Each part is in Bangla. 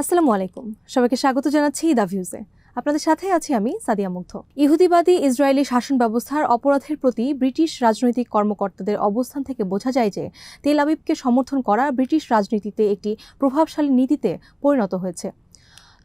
আসসালামু আলাইকুম। সবাইকে স্বাগত জানাচ্ছি দা ভিউজে। আপনাদের সাথে আছি আমি সাদিয়া মুগ্ধ। ইহুদিবাদী ইসরায়েলি শাসন ব্যবস্থার অপরাধের প্রতি ব্রিটিশ রাজনৈতিক কর্মকর্তাদের অবস্থান থেকে বোঝা যায় যে তেল আবিবকে সমর্থন করা ব্রিটিশ রাজনীতিতে একটি প্রভাবশালী নীতিতে পরিণত হয়েছে।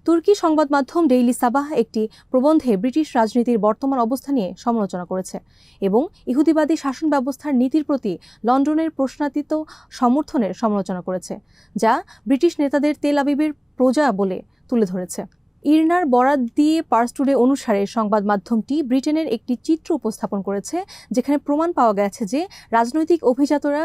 তুর্কি সংবাদ মাধ্যম ডেইলি সাবাহ একটি প্রবন্ধে ব্রিটিশ রাজনীতির বর্তমান অবস্থা নিয়ে সমালোচনা করেছে এবং ইহুদিবাদী শাসন ব্যবস্থার নীতির প্রতি লন্ডনের প্রশ্নাতীত সমর্থনের সমালোচনা করেছে, যা ব্রিটিশ নেতাদের তেল আবিবের প্রজা বলে তুলে ধরেছে। ইরনার বরাত দিয়ে পার্স টুডে অনুসারে সংবাদ মাধ্যমটি ব্রিটেনের একটি চিত্র উপস্থাপন করেছে, যেখানে প্রমাণ পাওয়া গেছে যে রাজনৈতিক অভিজাতরা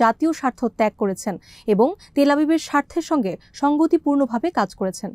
জাতীয় স্বার্থ ত্যাগ করেছেন এবং তেল আবিবের স্বার্থের সঙ্গে সঙ্গতিপূর্ণভাবে কাজ করেছেন।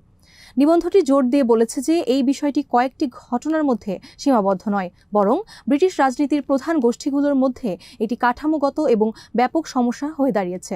নিবন্ধটি জোর দিয়ে বলেছে যে এই বিষয়টি কয়েকটি ঘটনার মধ্যে সীমাবদ্ধ নয়, বরং ব্রিটিশ রাজনীতির প্রধান গোষ্ঠীগুলোর মধ্যে এটি কাঠামোগত এবং ব্যাপক সমস্যা হয়ে দাঁড়িয়েছে।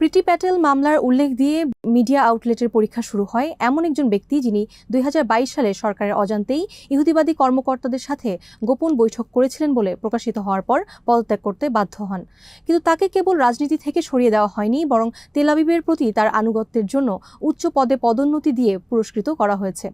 প্রীতি প্যাটেল মামলার উল্লেখ দিয়ে মিডিয়া আউটলেটের পরীক্ষা শুরু হয়। এমন একজন ব্যক্তি যিনি দুই হাজার বাইশ সালে সরকারের অজান্তেই ইহুদিবাদী কর্মকর্তাদের সাথে গোপন বৈঠক করেছিলেন বলে প্রকাশিত হওয়ার পর পদত্যাগ করতে বাধ্য হন। কিন্তু তাকে কেবল রাজনীতি থেকে সরিয়ে দেওয়া হয়নি, বরং তেলাবিবের প্রতি তার আনুগত্যের জন্য উচ্চ পদে পদোন্নতি দিয়ে পুরস্কৃত করা হয়েছে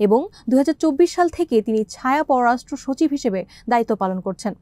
এবং দুই হাজার চব্বিশ সাল থেকে তিনি ছায়া পররাষ্ট্র সচিব হিসেবে দায়িত্ব পালন করছেন।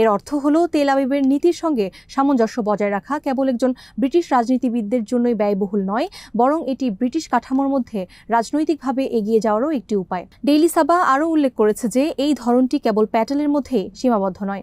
এর অর্থ হল তেল আবিবের নীতির সঙ্গে সামঞ্জস্য বজায় রাখা কেবল একজন ব্রিটিশ রাজনীতিবিদদের জন্যই ব্যয়বহুল নয়, বরং এটি ব্রিটিশ কাঠামোর মধ্যে রাজনৈতিকভাবে এগিয়ে যাওয়ারও একটি উপায়। ডেইলি সাবা আরও উল্লেখ করেছে যে, এই ধরনটি কেবল প্যাটেলের মধ্যে সীমাবদ্ধ নয়।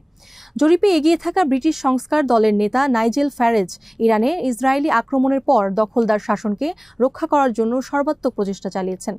জরিপে এগিয়ে থাকা ব্রিটিশ সংস্কার দলের নেতা নাইজেল ফ্যারেজ ইরানে ইসরায়েলি আক্রমণের পর দখলদার শাসনকে রক্ষা করার জন্য সর্বাত্মক প্রচেষ্টা চালিয়েছেন।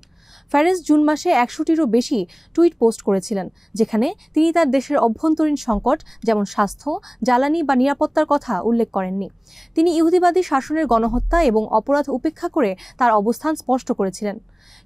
ফ্যারেজ জুন মাসে একশোটিরও বেশি টুইট পোস্ট করেছিলেন, যেখানে তিনি তার দেশের অভ্যন্তরীণ সংকট যেমন স্বাস্থ্য, জ্বালানি বা নিরাপত্তার কথা উল্লেখ করেননি। তিনি ইহুদিবাদী শাসনের গণহত্যা এবং অপরাধ উপেক্ষা করে তার অবস্থান স্পষ্ট করেছিলেন।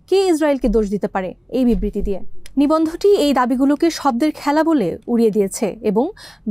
কে ইসরায়েলকে দোষ দিতে পারে এই বিবৃতি দিয়ে? নিবন্ধটি এই দাবিগুলোকে শব্দের খেলা বলে উড়িয়ে দিয়েছে এবং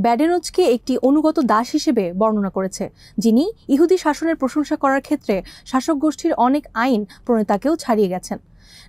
ব্যাডেনোজকে একটি অনুগত দাস হিসেবে বর্ণনা করেছে, যিনি ইহুদি শাসনের প্রশংসা করার ক্ষেত্রে শাসক গোষ্ঠীর অনেক আইন প্রণেতাকেও ছাড়িয়ে গেছেন।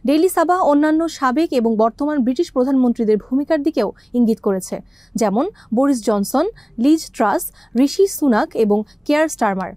ডেইলি সাবা অন্যান্য সাবেক এবং বর্তমান ব্রিটিশ প্রধানমন্ত্রীদের ভূমিকার দিকেও ইঙ্গিত করেছে, যেমন Boris Johnson, Liz Truss, Rishi Sunak এবং কেয়ার স্টারমার।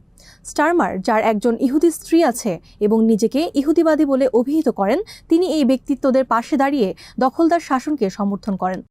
স্টারমার, যার একজন ইহুদি স্ত্রী আছে এবং নিজেকে ইহুদিবাদী বলে অভিহিত করেন, তিনি এই ব্যক্তিত্বদের পাশে দাঁড়িয়ে দখলদার শাসনকে সমর্থন করেন।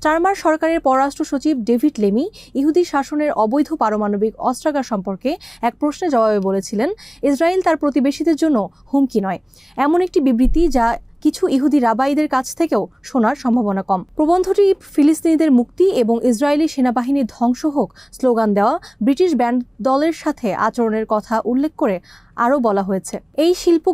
স্টারমার সরকারের পররাষ্ট্র সচিব ডেভিড লেমি ইহুদি শাসনের অবৈধ পারমাণবিক অস্ত্রাগার সম্পর্কে এক প্রশ্নের জবাবে বলেছিলেন, ইসরায়েল তার প্রতিবেশীদের জন্য হুমকি নয়। এমন একটি বিবৃতি যা কিছু ইহুদি রাবাইদের কাছ থেকেও শোনার সম্ভাবনা কম। প্রবন্ধটি ফিলিস্তিনিদের মুক্তি এবং ইসরায়েলি সেনাবাহিনীর ধ্বংস হোক স্লোগান দেওয়া ব্রিটিশ ব্যান্ড দলের সাথে আচরণের কথা উল্লেখ করে আরও বলা হয়েছে। এই শিল্প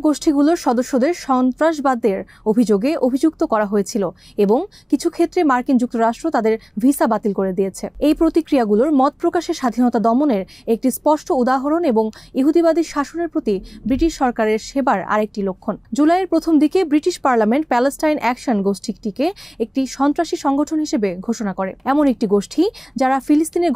গোষ্ঠীগুলোর সদস্যদের সন্ত্রাসবাদের অভিযোগে অভিযুক্ত করা হয়েছিল এবং কিছু ক্ষেত্রে মার্কিন যুক্তরাষ্ট্র তাদের ভিসা বাতিল করে দিয়েছে। এই প্রতিক্রিয়াগুলোর মত প্রকাশের স্বাধীনতা দমনের একটি স্পষ্ট উদাহরণ এবং ইহুদিবাদী শাসনের প্রতি ব্রিটিশ সরকারের সেবার আরেকটি লক্ষণ। জুলাইয়ের প্রথম দিকে ব্রিটিশ পার্লামেন্ট প্যালেস্টাইন অ্যাকশন গোষ্ঠীটিকে একটি সন্ত্রাসী সংগঠন হিসেবে ঘোষণা করে। এমন একটি গোষ্ঠী যারা ফিলিস্তিনের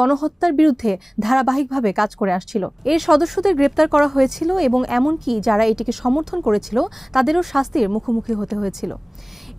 গণহত্যার বিরুদ্ধে ধারাবাহিকভাবে কাজ করে আসছিল। এর সদস্যদের গ্রেপ্তার করা হয়েছিল এবং এমনকি যারা এটিকে সমর্থন করেছিল তাদেরও শাস্তির মুখোমুখি হতে হয়েছিল।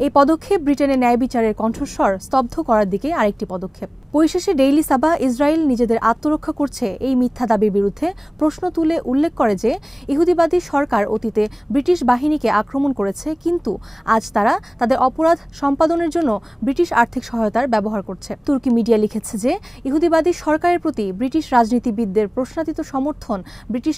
এই পদক্ষেপ ব্রিটেনের ন্যায় বিচারের কণ্ঠস্বর স্তব্ধ করার দিকে আরেকটি পদক্ষেপ। পরিশেষে ডেইলি সাবা ইসরায়েল নিজেদের আত্মরক্ষা করছে এই মিথ্যা দাবির বিরুদ্ধে প্রশ্ন তুলে উল্লেখ করে যে, ইহুদিবাদী সরকার অতীতে ব্রিটিশ বাহিনীকে আক্রমণ করেছে, কিন্তু আজ তারা তাদের অপরাধ সম্পাদনের জন্য ব্রিটিশ আর্থিক সহায়তার ব্যবহার করছে। তুর্কি মিডিয়া লিখেছে যে, ইহুদিবাদী সরকারের প্রতি ব্রিটিশ রাজনীতিবিদদের প্রশ্নাতীত সমর্থন ব্রিটিশ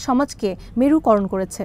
সমাজকে মেরুকরণ করেছে।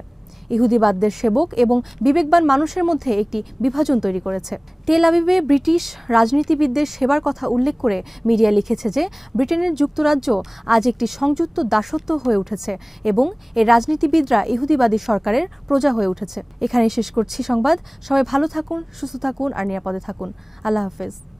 ইহুদিবাদদের সেবক এবং বিবেকবান মানুষের মধ্যে একটি বিভাজন তৈরি করেছে। তেল আবিবে ব্রিটিশ রাজনীতিবিদদের সেবার কথা উল্লেখ করে মিডিয়া লিখেছে যে, ব্রিটেনের যুক্তরাজ্য আজ একটি সংযুক্ত দাসত্ব হয়ে উঠেছে এবং এর রাজনীতিবিদরা ইহুদিবাদী সরকারের প্রজা হয়ে উঠেছে। এখানে শেষ করছি সংবাদ। সবাই ভালো থাকুন, সুস্থ থাকুন আর নিরাপদে থাকুন। আল্লাহ হাফেজ।